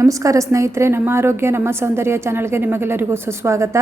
ನಮಸ್ಕಾರ ಸ್ನೇಹಿತರೆ, ನಮ್ಮ ಆರೋಗ್ಯ, ನಮ್ಮ ಸೌಂದರ್ಯ ಚಾನಲ್ಗೆ ನಿಮಗೆಲ್ಲರಿಗೂ ಸುಸ್ವಾಗತ.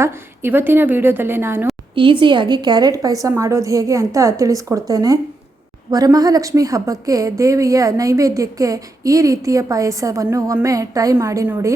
ಇವತ್ತಿನ ವಿಡಿಯೋದಲ್ಲಿ ನಾನು ಈಸಿಯಾಗಿ ಕ್ಯಾರೆಟ್ ಪಾಯಸ ಮಾಡೋದು ಹೇಗೆ ಅಂತ ತಿಳಿಸ್ಕೊಡ್ತೇನೆ. ವರಮಹಾಲಕ್ಷ್ಮಿ ಹಬ್ಬಕ್ಕೆ ದೇವಿಯ ನೈವೇದ್ಯಕ್ಕೆ ಈ ರೀತಿಯ ಪಾಯಸವನ್ನು ಒಮ್ಮೆ ಟ್ರೈ ಮಾಡಿ ನೋಡಿ.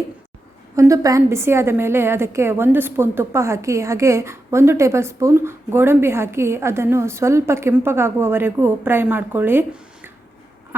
ಒಂದು ಪ್ಯಾನ್ ಬಿಸಿಯಾದ ಮೇಲೆ ಅದಕ್ಕೆ ಒಂದು ಸ್ಪೂನ್ ತುಪ್ಪ ಹಾಕಿ, ಹಾಗೆ ಒಂದು ಟೇಬಲ್ ಸ್ಪೂನ್ ಗೋಡಂಬಿ ಹಾಕಿ ಅದನ್ನು ಸ್ವಲ್ಪ ಕೆಂಪಗಾಗುವವರೆಗೂ ಫ್ರೈ ಮಾಡ್ಕೊಳ್ಳಿ.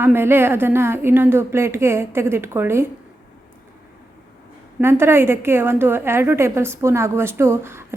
ಆಮೇಲೆ ಅದನ್ನು ಇನ್ನೊಂದು ಪ್ಲೇಟ್ಗೆ ತೆಗೆದಿಟ್ಕೊಳ್ಳಿ. ನಂತರ ಇದಕ್ಕೆ ಒಂದು ಎರಡು ಟೇಬಲ್ ಸ್ಪೂನ್ ಆಗುವಷ್ಟು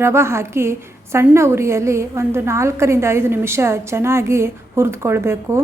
ರವೆ ಹಾಕಿ ಸಣ್ಣ ಉರಿಯಲ್ಲಿ ಒಂದು ನಾಲ್ಕರಿಂದ ಐದು ನಿಮಿಷ ಚೆನ್ನಾಗಿ ಹುರಿದುಕೊಳ್ಬೇಕು.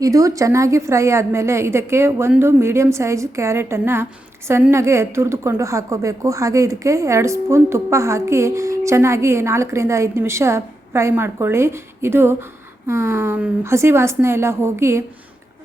ಇದು ಚೆನ್ನಾಗಿ ಫ್ರೈ ಆದಮೇಲೆ ಇದಕ್ಕೆ ಒಂದು ಮೀಡಿಯಮ್ ಸೈಜ್ ಕ್ಯಾರೆಟನ್ನು ಸಣ್ಣಗೆ ತುರಿದುಕೊಂಡು ಹಾಕೋಬೇಕು. ಹಾಗೆ ಇದಕ್ಕೆ ಎರಡು ಸ್ಪೂನ್ ತುಪ್ಪ ಹಾಕಿ ಚೆನ್ನಾಗಿ ನಾಲ್ಕರಿಂದ ಐದು ನಿಮಿಷ ಫ್ರೈ ಮಾಡ್ಕೊಳ್ಳಿ. ಇದು ಹಸಿ ವಾಸನೆ ಎಲ್ಲ ಹೋಗಿ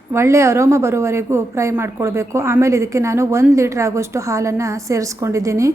ಒಳ್ಳೆಯ ಅರೋಮ ಬರೋವರೆಗೂ ಫ್ರೈ ಮಾಡ್ಕೊಳ್ಬೇಕು. ಆಮೇಲೆ ಇದಕ್ಕೆ ನಾನು ಒಂದು ಲೀಟ್ರ್ ಆಗುವಷ್ಟು ಹಾಲನ್ನು ಸೇರಿಸ್ಕೊಂಡಿದ್ದೀನಿ.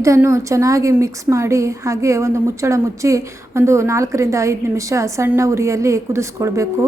ಇದನ್ನು ಚೆನ್ನಾಗಿ ಮಿಕ್ಸ್ ಮಾಡಿ ಹಾಗೆ ಒಂದು ಮುಚ್ಚಳ ಮುಚ್ಚಿ ಒಂದು ನಾಲ್ಕರಿಂದ ಐದು ನಿಮಿಷ ಸಣ್ಣ ಉರಿಯಲ್ಲಿ ಕುದಿಸ್ಕೊಳ್ಬೇಕು.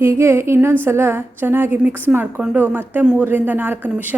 ಹೀಗೆ ಇನ್ನೊಂದು ಸಲ ಚೆನ್ನಾಗಿ ಮಿಕ್ಸ್ ಮಾಡಿಕೊಂಡು ಮತ್ತೆ ಮೂರರಿಂದ ನಾಲ್ಕು ನಿಮಿಷ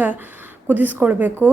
ಕುದಿಸ್ಕೊಳ್ಬೇಕು.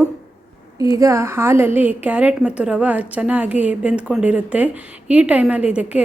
ಈಗ ಹಾಲಲ್ಲಿ ಕ್ಯಾರೆಟ್ ಮತ್ತು ರವ ಚೆನ್ನಾಗಿ ಬೆಂದ್ಕೊಂಡಿರುತ್ತೆ. ಈ ಟೈಮಲ್ಲಿ ಇದಕ್ಕೆ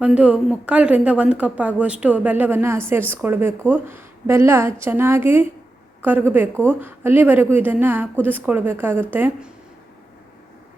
ಒಂದು ಮುಕ್ಕಾಲರಿಂದ ಒಂದು ಕಪ್ ಆಗುವಷ್ಟು ಬೆಲ್ಲವನ್ನು ಸೇರಿಸ್ಕೊಳ್ಬೇಕು. ಬೆಲ್ಲ ಚೆನ್ನಾಗಿ ಕರಗಬೇಕು. ಅಲ್ಲಿವರೆಗೂ ಇದನ್ನು ಕುದಿಸ್ಕೊಳ್ಬೇಕಾಗುತ್ತೆ.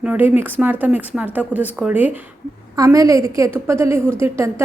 ನೋಡಿ, ಮಿಕ್ಸ್ ಮಾಡ್ತಾ ಮಿಕ್ಸ್ ಮಾಡ್ತಾ ಕುದಿಸ್ಕೊಳ್ಳಿ. ಆಮೇಲೆ ಇದಕ್ಕೆ ತುಪ್ಪದಲ್ಲಿ ಹುರಿದಿಟ್ಟಂಥ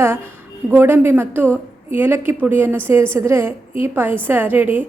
ಗೋಡಂಬಿ ಮತ್ತು ಏಲಕ್ಕಿ ಪುಡಿಯನ್ನು ಸೇರಿಸಿದ್ರೆ ಈ ಪಾಯಸ ರೆಡಿ.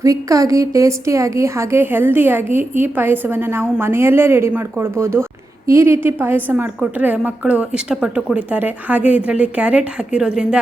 ಕ್ವಿಕ್ಕಾಗಿ, ಟೇಸ್ಟಿಯಾಗಿ, ಹಾಗೆ ಹೆಲ್ದಿಯಾಗಿ ಈ ಪಾಯಸವನ್ನು ನಾವು ಮನೆಯಲ್ಲೇ ರೆಡಿ ಮಾಡ್ಕೊಳ್ಬೋದು. ಈ ರೀತಿ ಪಾಯಸ ಮಾಡಿಕೊಟ್ರೆ ಮಕ್ಕಳು ಇಷ್ಟಪಟ್ಟು ಕುಡಿತಾರೆ. ಹಾಗೆ ಇದರಲ್ಲಿ ಕ್ಯಾರೆಟ್ ಹಾಕಿರೋದ್ರಿಂದ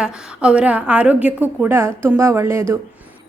ಅವರ ಆರೋಗ್ಯಕ್ಕೂ ಕೂಡ ತುಂಬ ಒಳ್ಳೆಯದು.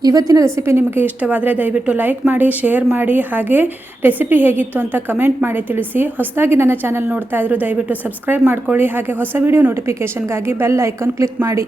ಇವತ್ತಿನ ರೆಸಿಪಿ ನಿಮಗೆ ಇಷ್ಟವಾದರೆ ದಯವಿಟ್ಟು ಲೈಕ್ ಮಾಡಿ, ಶೇರ್ ಮಾಡಿ, ಹಾಗೆ ರೆಸಿಪಿ ಹೇಗಿತ್ತು ಅಂತ ಕಮೆಂಟ್ ಮಾಡಿ ತಿಳಿಸಿ. ಹೊಸದಾಗಿ ನನ್ನ ಚಾನಲ್ ನೋಡ್ತಾ ಇದ್ರು ದಯವಿಟ್ಟು ಸಬ್ಸ್ಕ್ರೈಬ್ ಮಾಡ್ಕೊಳ್ಳಿ, ಹಾಗೆ ಹೊಸ ವಿಡಿಯೋ ನೋಟಿಫಿಕೇಷನ್ಗಾಗಿ ಬೆಲ್ ಐಕಾನ್ ಕ್ಲಿಕ್ ಮಾಡಿ.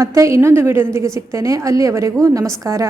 ಮತ್ತೆ ಇನ್ನೊಂದು ವಿಡಿಯೋದೊಂದಿಗೆ ಸಿಗ್ತೇನೆ. ಅಲ್ಲಿಯವರೆಗೂ ನಮಸ್ಕಾರ.